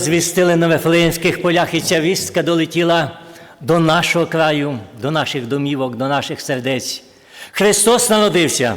Звістили на Вифлеємських полях, і ця вістка долетіла до нашого краю, до наших домівок, до наших сердець. Христос народився.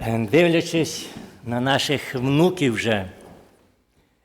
Е, Дивлячись на наших внуків вже,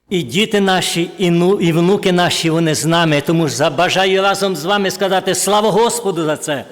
і діти наші, і, ну, і внуки наші, вони з нами, тому ж забажаю разом з вами сказати слава Господу за це.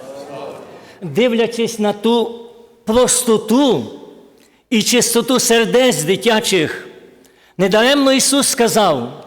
Дивлячись на ту простоту і чистоту сердець дитячих, недаремно Ісус сказав,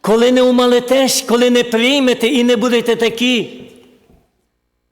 коли не умалитесь, коли не приймете і не будете такі,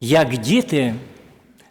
як діти,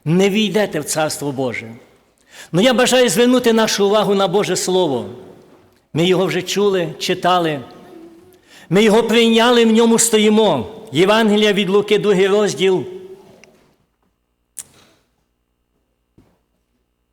не війдете в Царство Боже. Ну я бажаю звернути нашу увагу на Боже Слово. Ми його вже чули, читали. Ми його прийняли, в ньому стоїмо. Євангелія від Луки, другий розділ.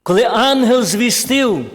Коли ангел звістив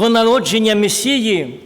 про народження Месії,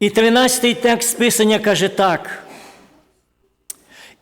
і 13-й текст Писання каже так.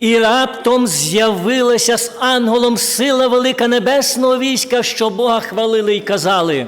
І раптом з'явилася з ангелом сила велика небесного війська, що Бога хвалили і казали.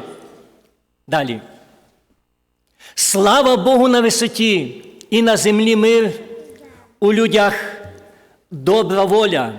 Далі. Слава Богу на висоті і на землі мир, у людях добра воля.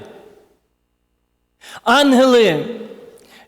Ангели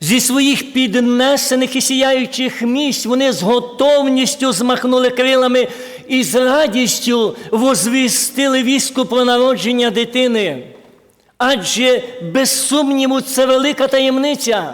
зі своїх піднесених і сіяючих місць вони з готовністю змахнули крилами і з радістю возвістили вістку про народження дитини. Адже, без сумніву, це велика таємниця.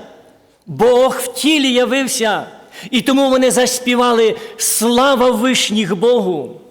Бог в тілі явився, і тому вони заспівали Слава вишніх Богу.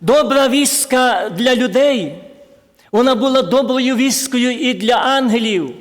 Добра вістка для людей, вона була доброю вісткою і для ангелів.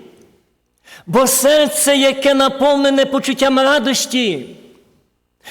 Бо серце, яке наповнене почуттям радості,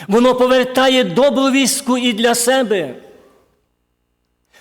воно повертає добру вістку і для себе.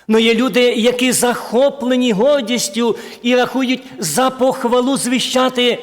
Но є люди, які захоплені гордістю і рахують за похвалу звіщати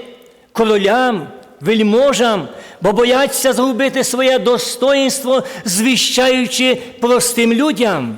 королям, вельможам, бо бояться згубити своє достоїнство, звіщаючи простим людям.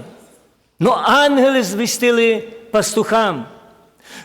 Но ангели звістили пастухам.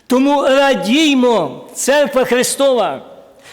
Тому радіймо, церква Христова,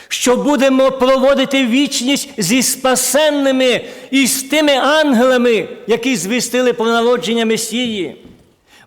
що будемо проводити вічність зі спасенними і з тими ангелами, які звістили про народження Месії.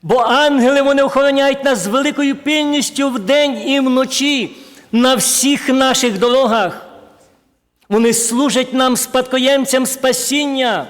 Бо ангели вони охороняють нас з великою пильністю вдень і вночі на всіх наших дорогах. Вони служать нам спадкоємцям спасіння.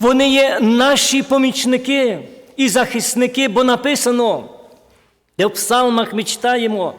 Вони є наші помічники і захисники, бо написано. Де в псалмах ми читаємо,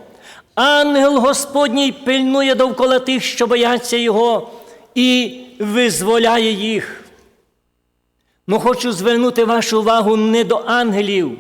ангел Господній пильнує довкола тих, що бояться Його, і визволяє їх. Ну, хочу звернути вашу увагу не до ангелів,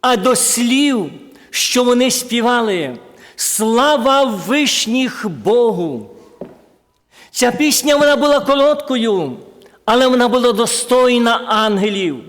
а до слів, що вони співали. Слава вишніх Богу! Ця пісня вона була короткою, але вона була достойна ангелів,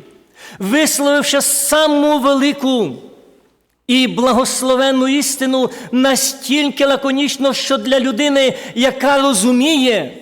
висловивши саму велику і благословенну істину настільки лаконічно, що для людини, яка розуміє,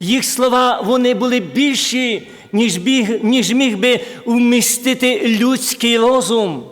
їх слова вони були більші, ніж, біг, ніж міг би вмістити людський розум.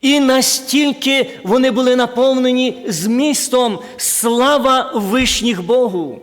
І настільки вони були наповнені змістом слава вишніх Богу.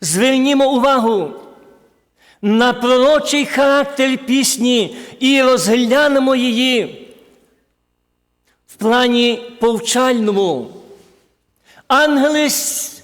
Звернімо увагу на пророчий характер пісні і розглянемо її в плані повчальному. Ангели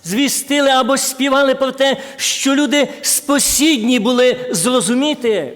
звістили або співали про те, що люди спосідні були зрозуміти.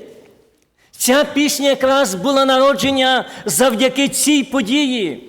Ця пісня якраз була народження завдяки цій події.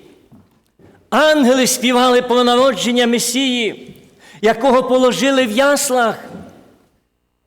Ангели співали про народження Месії, якого положили в яслах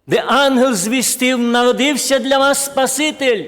де ангел звістив, народився для вас Спаситель.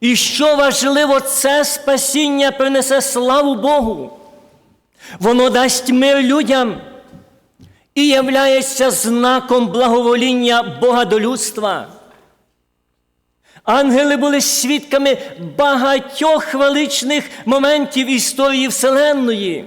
І що важливо, це спасіння принесе славу Богу. Воно дасть мир людям і являється знаком благовоління Бога до людства. Ангели були свідками багатьох величних моментів історії Вселенної.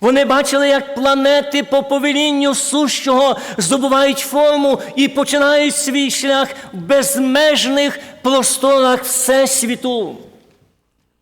Вони бачили, як планети по повелінню сущого здобувають форму і починають свій шлях в безмежних просторах Всесвіту.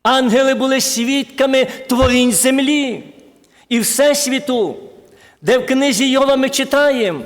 Ангели були свідками творінь землі і Всесвіту. де в книзі Йова ми читаємо,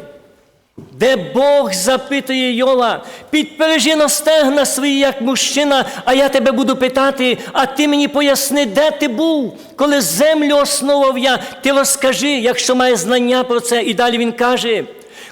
де Бог запитує Йова, підпережи на стегна свої, як мужчина, а я тебе буду питати, а ти мені поясни, де ти був, коли землю основав я, ти розкажи, якщо має знання про це. І далі він каже,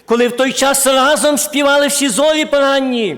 коли в той час разом співали всі зорі поранні,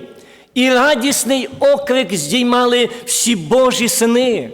і радісний окрик здіймали всі Божі сини.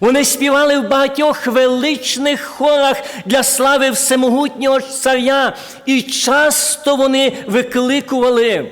Вони співали в багатьох величних хорах для слави всемогутнього царя, і часто вони викликували,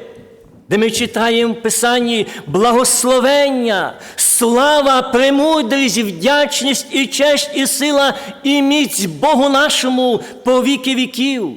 де ми читаємо в Писанні благословення, слава, премудрість, вдячність і честь, і сила, і міць Богу нашому по віки віків.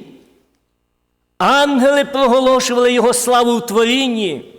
Ангели проголошували Його славу в творінні.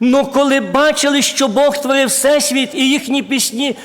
Ну, коли бачили, що Бог творив Всесвіт і їхні пісні,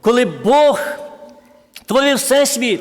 коли Бог творив Всесвіт,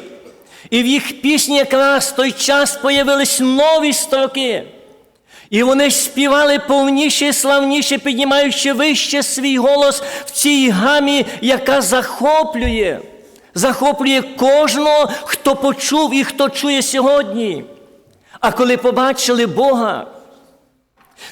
і в їх пісні якраз в той час появились нові строки. І вони співали повніше і славніше, піднімаючи вище свій голос в цій гамі, яка захоплює, захоплює кожного, хто почув і хто чує сьогодні. А коли побачили Бога,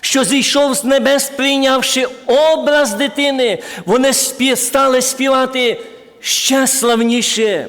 що зійшов з небес, прийнявши образ дитини, вони стали співати ще славніше.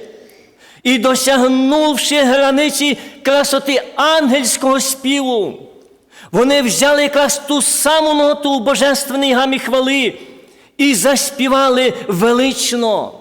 І досягнувши границі красоти ангельського співу, вони взяли якраз ту саму ноту у божественній гамі хвали і заспівали велично.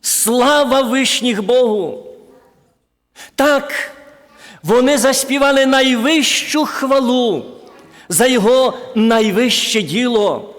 Слава вишніх Богу! Так, вони заспівали найвищу хвалу за його найвище діло.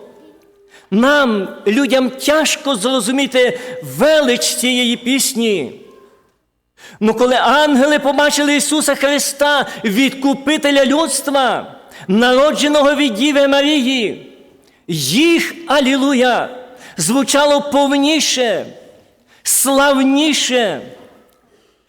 Нам, людям, тяжко зрозуміти велич цієї пісні. Ну коли ангели побачили Ісуса Христа, відкупителя людства, народженого від Діви Марії, їх Алілуя звучало повніше, славніше,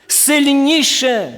сильніше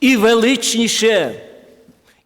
і величніше,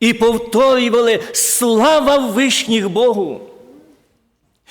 і повторювали слава вишніх Богу.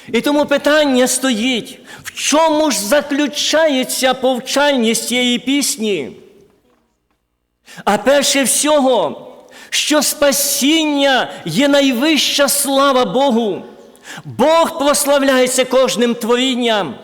І тому питання стоїть, в чому ж заключається повчальність цієї пісні? А перше всього, що спасіння є найвища слава Богу. Бог прославляється кожним творінням.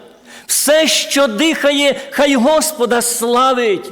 Все, що дихає, хай Господа славить.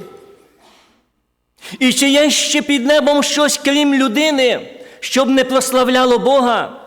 І чи є ще під небом щось, крім людини, щоб не прославляло Бога?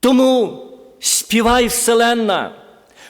Тому співай вселенна,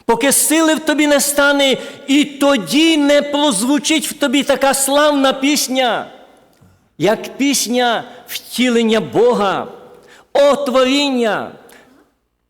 поки сили в тобі не стане, і тоді не прозвучить в тобі така славна пісня, як пісня втілення Бога, о творіння.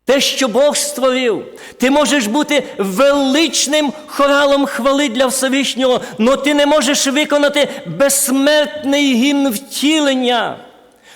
Те, що Бог створив, ти можеш бути величним хоралом хвали для Всевишнього, але ти не можеш виконати безсмертний гімн втілення.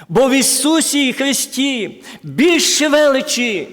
Бо в Ісусі Христі більше величі,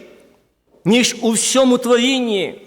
ніж у всьому творінні.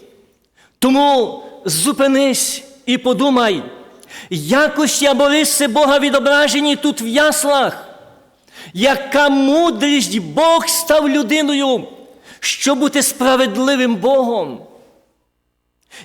Тому зупинись і подумай, якості або риси Бога відображені тут в яслах, яка мудрість Бог став людиною, щоб бути справедливим Богом.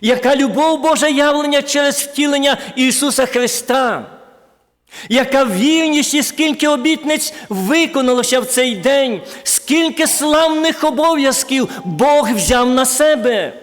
Яка любов Божа явлення через втілення Ісуса Христа, яка вірність і скільки обітниць виконалося в цей день, скільки славних обов'язків Бог взяв на себе,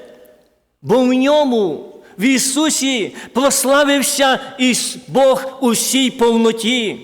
бо в ньому, в Ісусі, прославився Іс- Бог у всій повноті.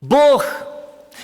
Бог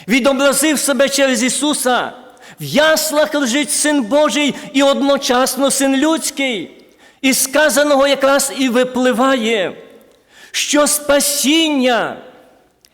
відобразив себе через Ісуса. В яслах лежить Син Божий і одночасно Син людський. І сказаного якраз і випливає, що спасіння,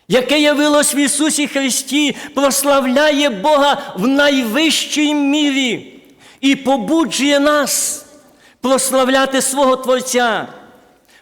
яке явилось в Ісусі Христі, прославляє Бога в найвищій мірі і побуджує нас прославляти свого Творця.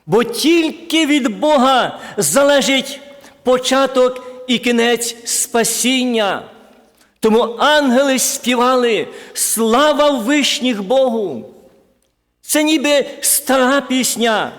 Бо тільки від Бога залежить початок і кінець спасіння. Тому ангели співали слава вишніх Богу. Це ніби стара пісня.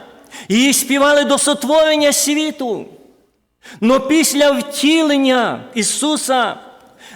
Її співали до сотворення світу. Но після втілення Ісуса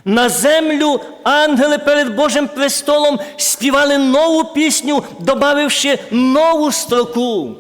на землю ангели перед Божим престолом співали нову пісню, добавивши нову строку.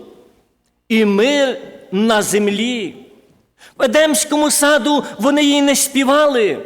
і мир на землі. В Едемському саду вони їй не співали,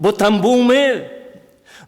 бо там був мир.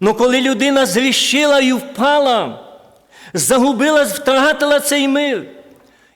Но коли людина зрішила і впала, загубила, втратила цей мир.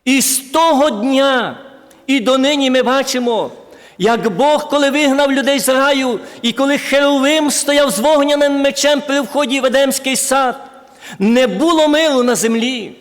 І з того дня і донині ми бачимо, як Бог, коли вигнав людей з раю, і коли Херовим стояв з вогняним мечем при вході в Едемський сад, не було миру на землі,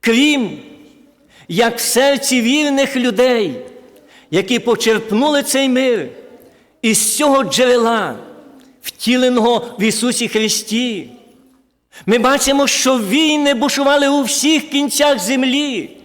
крім як в серці вірних людей, які почерпнули цей мир із цього джерела, втіленого в Ісусі Христі. Ми бачимо, що війни бушували у всіх кінцях землі.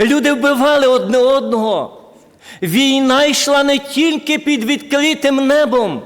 Люди вбивали одне одного. Війна йшла не тільки під відкритим небом,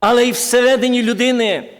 але й всередині людини.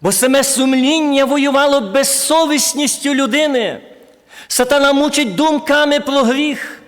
Бо саме сумління воювало безсовісністю людини. Сатана мучить думками про гріх.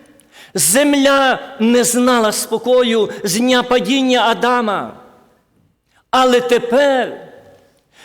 Земля не знала спокою з дня падіння Адама. Але тепер,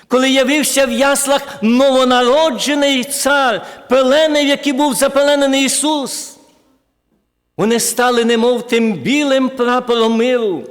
коли явився в яслах новонароджений цар, пелений, в який був запеленений Ісус, вони стали немов тим білим прапором миру.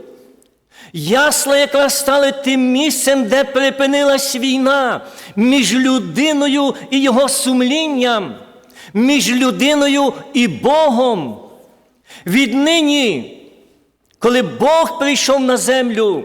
Ясла якраз стали тим місцем, де припинилась війна між людиною і його сумлінням, між людиною і Богом. Віднині, коли Бог прийшов на землю,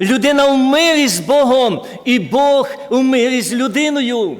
людина в мирі з Богом і Бог у мирі з людиною.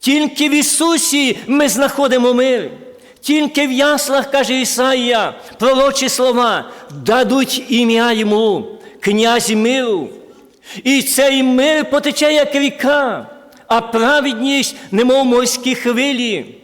Тільки в Ісусі ми знаходимо мир. Тільки в яслах, каже Ісаїя, пророчі слова, дадуть ім'я йому, князі миру. І цей мир потече, як ріка, а праведність, немов морські хвилі.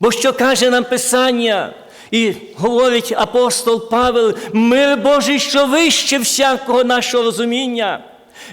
Бо що каже нам Писання, і говорить апостол Павел, мир Божий, що вище всякого нашого розуміння.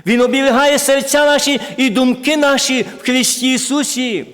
Він оберігає серця наші і думки наші в Христі Ісусі.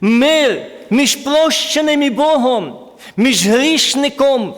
Мир між прощеним і Богом, між грішником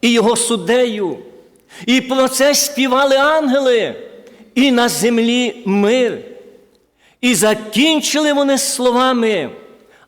і Його суддею. І про це співали ангели, і на землі мир. І закінчили вони словами,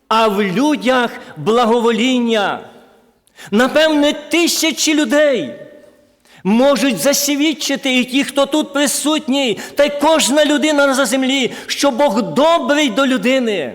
а в людях благовоління. Напевне, тисячі людей можуть засвідчити і ті, хто тут присутній, та й кожна людина на землі, що Бог добрий до людини.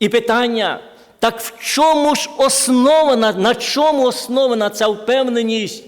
І питання, так в чому ж основана, на чому основана ця впевненість?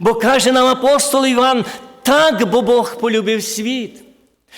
Бо каже нам апостол Іван, так бо Бог полюбив світ,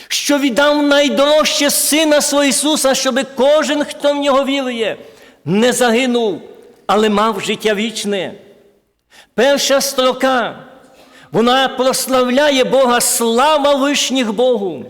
що віддав найдорожче Сина свого Ісуса, щоби кожен, хто в нього вірує, не загинув, але мав життя вічне. Перша строка, вона прославляє Бога, слава вишніх Богу.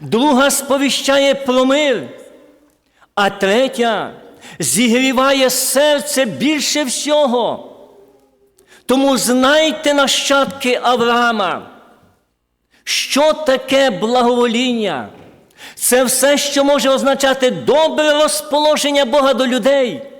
Друга сповіщає про мир, а третя зігріває серце більше всього. Тому знайте нащадки Авраама, що таке благовоління. Це все, що може означати добре розположення Бога до людей.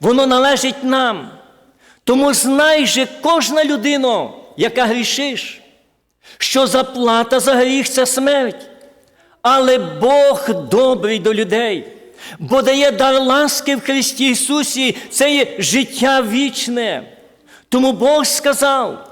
Воно належить нам. Тому знай же кожна людина, яка грішиш, що заплата за гріх це смерть. Але Бог добрий до людей, бо дає дар ласки в Христі Ісусі, це є життя вічне. Тому Бог сказав,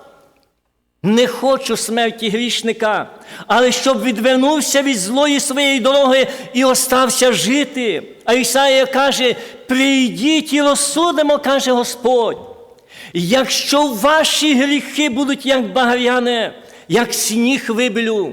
не хочу смерті грішника, але щоб відвернувся від злої своєї дороги і остався жити. А Ісаїя каже: прийдіть і розсудимо, каже Господь. Якщо ваші гріхи будуть як багряне, як сніг вибілю,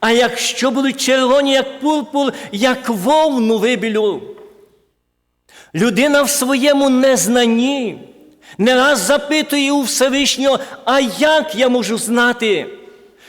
а якщо будуть червоні, як пурпур, як вовну вибілю, людина в своєму незнанні не раз запитує у Всевишнього, а як я можу знати,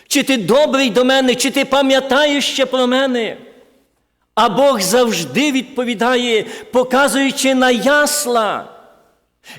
чи ти добрий до мене, чи ти пам'ятаєш ще про мене? А Бог завжди відповідає, показуючи на ясла.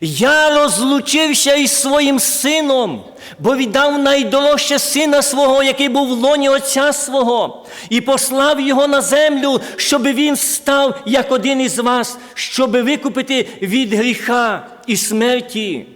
Я розлучився із своїм сином, бо віддав найдорожче сина свого, який був в лоні Отця свого, і послав його на землю, щоб він став як один із вас, щоб викупити від гріха і смерті.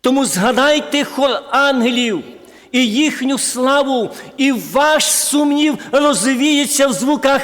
Тому згадайте хор ангелів і їхню славу, і ваш сумнів розвіється в звуках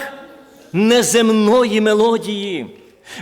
неземної мелодії.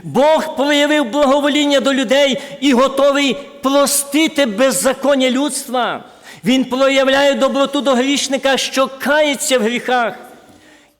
Бог проявив благовоління до людей і готовий простити беззаконня людства. Він проявляє доброту до грішника, що кається в гріхах,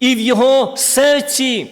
і в його серці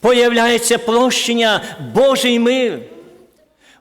появляється прощення, Божий мир.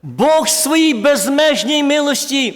Бог своїй безмежній милості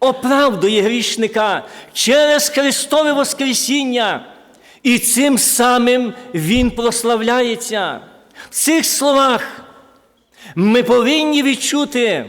оправдує грішника через Христове Воскресіння, і цим самим Він прославляється. В цих словах ми повинні відчути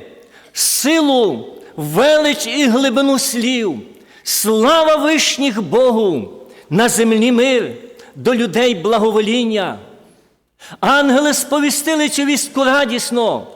силу, велич і глибину слів, слава вишніх Богу, на землі мир, до людей благовоління. Ангели сповістили цю вістку радісно,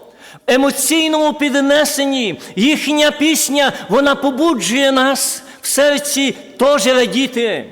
в емоційному піднесенні. Їхня пісня, вона побуджує нас в серці теж радіти.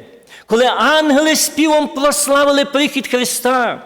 Коли ангели співом прославили прихід Христа,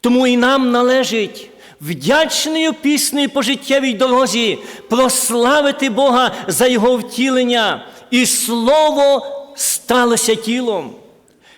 тому і нам належить вдячною піснею по життєвій дорозі прославити Бога за Його втілення, і Слово сталося тілом.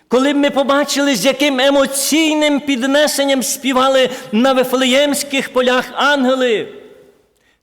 Коли б ми побачили, з яким емоційним піднесенням співали на Вифлеємських полях ангели,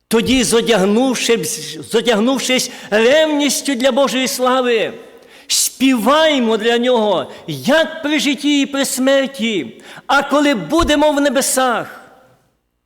тоді, зодягнувшись, зодягнувшись ревністю для Божої слави, співаємо для нього, як при житті і при смерті, а коли будемо в небесах,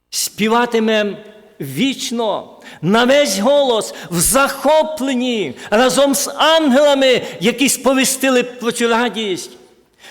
співатимем вічно, на весь голос, в захопленні разом з ангелами, які сповістили про цю радість.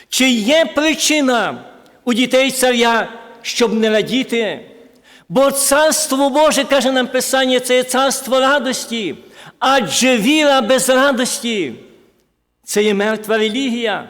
Чи є причина у дітей царя, щоб не радіти? Бо царство Боже, каже нам Писання, це є царство радості, адже віра без радості це є мертва релігія.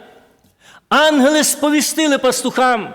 Ангели сповістили пастухам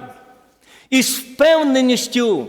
і з впевненістю,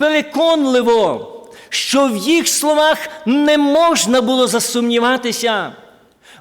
переконливо, що в їх словах не можна було засумніватися.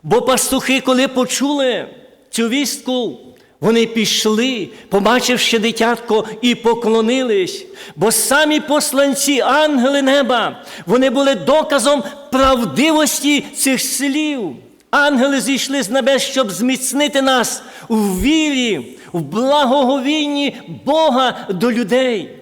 Бо пастухи, коли почули цю вістку, вони пішли, побачивши дитятко, і поклонились, бо самі посланці, ангели неба, вони були доказом правдивості цих слів. Ангели зійшли з небес, щоб зміцнити нас у вірі, в благоговінні Бога до людей.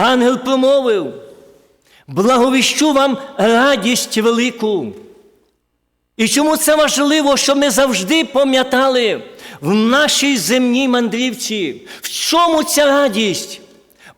Ангел промовив, благовіщу вам радість велику. І чому це важливо, щоб ми завжди пам'ятали в нашій земній мандрівці, в чому ця радість?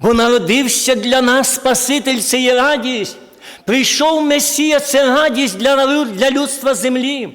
Бо народився для нас Спаситель, це є радість. Прийшов Месія, це радість для людства землі.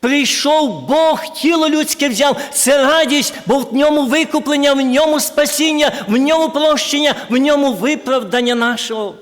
Прийшов Бог, тіло людське взяв, це радість, бо в ньому викуплення, в ньому спасіння, в ньому прощення, в ньому виправдання нашого.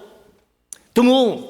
Тому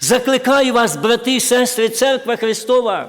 закликаю вас, брати і сестри, церква Христова,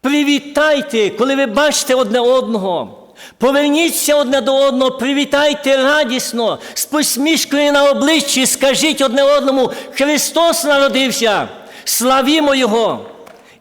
привітайте, коли ви бачите одне одного. Поверніться одне до одного, привітайте радісно, з посмішкою на обличчі, скажіть одне одному, Христос народився, славімо Його.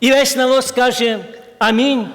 І весь народ скаже Амінь.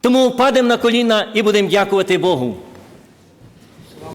Тому впадемо на коліна і будемо дякувати Богу.